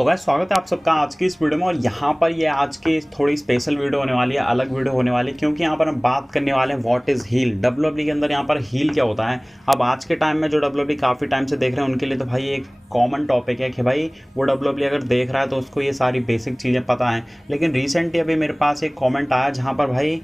तो गाइस स्वागत है आप सबका आज की इस वीडियो में। और यहाँ पर ये आज की थोड़ी स्पेशल वीडियो होने वाली है, अलग वीडियो होने वाली है क्योंकि यहाँ पर हम बात करने वाले हैं व्हाट इज़ हील डब्ल्यू के अंदर यहाँ पर हील क्या होता है? अब आज के टाइम में जो डब्ल्यू काफ़ी टाइम से देख रहे हैं, उनके लिए तो भाई एक कॉमन टॉपिक है कि भाई, वो डब्ल्यू अगर देख रहा है तो उसको ये सारी बेसिक चीज़ें पता हैं। लेकिन रिसेंटली अभी मेरे पास एक कॉमेंट आया जहाँ पर भाई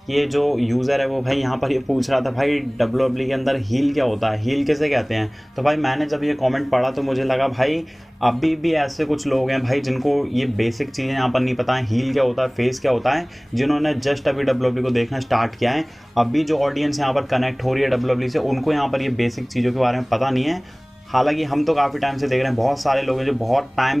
ये जो यूज़र है वो भाई यहाँ पर ये पूछ रहा था, भाई डब्ल्यू के अंदर हील क्या होता है? हील किसे कहते हैं? तो भाई मैंने जब ये कमेंट पढ़ा तो मुझे लगा, भाई, अभी भी ऐसे कुछ लोग हैं भाई जिनको ये बेसिक चीज़ें यहाँ पर नहीं पता है हील क्या होता है फेस क्या होता है, जिन्होंने जस्ट अभी डब्ल्यू को देखना स्टार्ट किया है। अभी जो ऑडियंस यहाँ पर कनेक्ट हो रही है डब्ल्यू से, उनको यहाँ पर ये बेसिक चीज़ों के बारे में पता नहीं है। हालाँकि हम तो काफ़ी टाइम से देख रहे हैं, बहुत सारे लोग हैं जो बहुत टाइम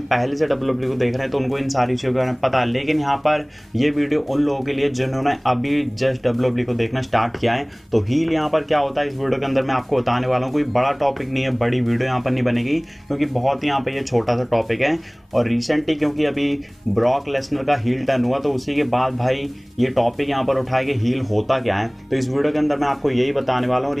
पहले से डब्ल्यू को देख रहे हैं तो उनको इन सारी चीज़ों के बारे में पता है। लेकिन यहाँ पर ये वीडियो उन लोगों के लिए जिन्होंने अभी जस्ट डब्ल्यू को देखना स्टार्ट किया है तो हील यहाँ पर क्या होता है, इस वीडियो के अंदर मैं आपको बताने वाला हूँ, कोई बड़ा टॉपिक नहीं है, बड़ी वीडियो यहाँ पर नहीं बनेगी, क्योंकि बहुत ही यहाँ पर ये छोटा सा टॉपिक है। और रिसेंटली क्योंकि अभी ब्रॉक लेसनर का हील टर्न हुआ तो उसी के बाद भाई ये टॉपिक यहाँ पर उठाए कि हील होता क्या है। तो इस वीडियो के अंदर मैं आपको यही बताने वाला हूँ, और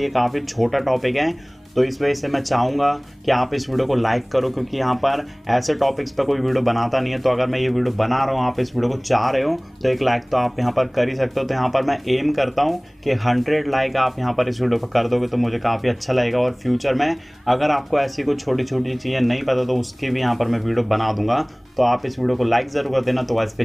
ये काफ़ी छोटा टॉपिक है तो इस वजह से मैं चाहूँगा कि आप इस वीडियो को लाइक करो, क्योंकि यहाँ पर ऐसे टॉपिक्स पर कोई वीडियो बनाता नहीं है। तो अगर मैं ये वीडियो बना रहा हूँ, आप इस वीडियो को चाह रहे हो तो एक लाइक तो आप यहाँ पर कर ही सकते हो। तो यहाँ पर मैं एम करता हूँ कि हंड्रेड लाइक आप यहाँ पर इस वीडियो को कर दोगे तो मुझे काफ़ी अच्छा लगेगा। और फ्यूचर में अगर आपको ऐसी कोई छोटी छोटी चीज़ें नहीं पता तो उसकी भी यहाँ पर मैं वीडियो बना दूँगा। तो आप इस वीडियो को लाइक ज़रूर कर देना। तो वैसे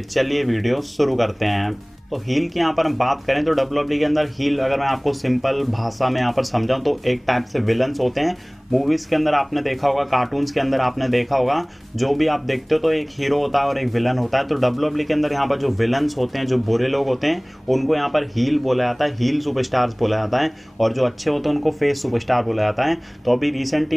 चलिए वीडियो शुरू करते हैं। तो हील की यहाँ पर हम बात करें तो डब्ल्यू के अंदर हील अगर मैं आपको सिंपल भाषा में यहाँ पर समझाऊँ तो एक टाइप से विलन्स होते हैं। मूवीज़ के अंदर आपने देखा होगा कार्टून्स के अंदर आपने देखा होगा, जो भी आप देखते हो तो एक हीरो होता है और एक विलन होता है। तो डब्ल्यू के अंदर यहाँ पर जो विलन्स होते हैं, जो बुरे लोग होते हैं, उनको यहाँ पर हील बोला जाता है हील सुपरस्टार्स बोला जाता है और जो अच्छे होते हैं, उनको फेस सुपरस्टार बोला जाता है। तो अभी रिसेंटली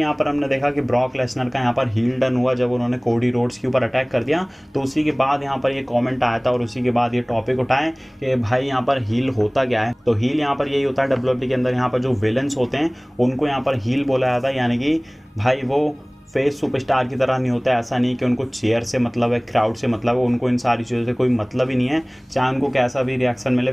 यहाँ पर हमने देखा कि ब्रॉक लेसनर का यहाँ पर हील डन हुआ, जब उन्होंने कोडी रोड्स के ऊपर अटैक कर दिया तो उसी के बाद यहाँ पर ये कॉमेंट आया था और उसी के बाद ये टॉपिक उठाए कि भाई यहाँ पर हील होता क्या है? तो हील यहाँ पर यही होता है डब्ल्यू के अंदर। यहाँ पर जो विलन्स होते हैं, उनको यहाँ पर हील बोला जाता है। यानी कि भाई वो फेस सुपरस्टार की तरह नहीं होता है ऐसा नहीं कि उनको चेयर से मतलब है क्राउड से मतलब है, उनको इन सारी चीज़ों से कोई मतलब ही नहीं है। चाहे उनको कैसा भी रिएक्शन मिले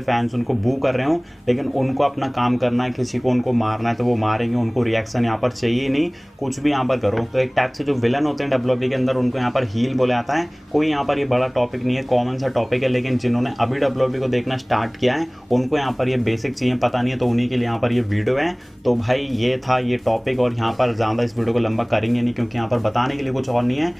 फैंस उनको बू कर रहे हो, लेकिन उनको अपना काम करना है, किसी को उनको मारना है तो वो मारेंगे, उनको रिएक्शन यहाँ पर चाहिए नहीं, कुछ भी यहाँ पर करो। तो एक टाइप से जो विलन होते हैं डब्ल्यू के अंदर, उनको यहाँ पर हील बोला जाता है। कोई यहाँ पर ये बड़ा टॉपिक नहीं है कॉमन सा टॉपिक है, लेकिन जिन्होंने अभी डब्ल्यू को देखना स्टार्ट किया है, उनको यहाँ पर ये बेसिक चीज़ें पता नहीं है तो उन्हीं के लिए यहाँ पर ये वीडियो है। तो भाई, ये था ये टॉपिक और यहाँ पर ज़्यादा इस वीडियो को लंबा करेंगे नहीं, क्योंकि यहाँ पर बताने के लिए कुछ और नहीं है।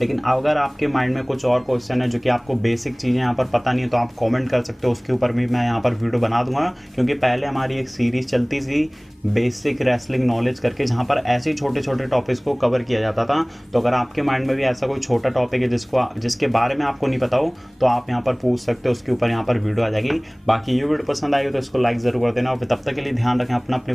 लेकिन अगर आपके माइंड में कुछ और क्वेश्चन है जो कि आपको बेसिक चीज़ें यहाँ पर पता नहीं है तो आप कॉमेंट कर सकते हो। उसके ऊपर भी मैं यहाँ पर वीडियो बना दूँगा, क्योंकि पहले हमारी एक सीरीज़ चलती थी बेसिक रेसलिंग नॉलेज करके, जहाँ पर ऐसे छोटे छोटे टॉपिक्स को कवर किया जाता था। तो अगर आपके माइंड में भी ऐसा कोई छोटा टॉपिक है जिसको जिसके बारे में आपको नहीं पता हो तो आप यहाँ पर पूछ सकते हो। उसके ऊपर यहाँ पर वीडियो आ जाएगी। बाकी ये वीडियो पसंद आई हो तो इसको लाइक ज़रूर कर देना। और तब तक के लिए ध्यान रखें अपना अपने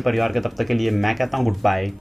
परिवार के। तब तक के लिए मैं कहता हूँ गुड बाय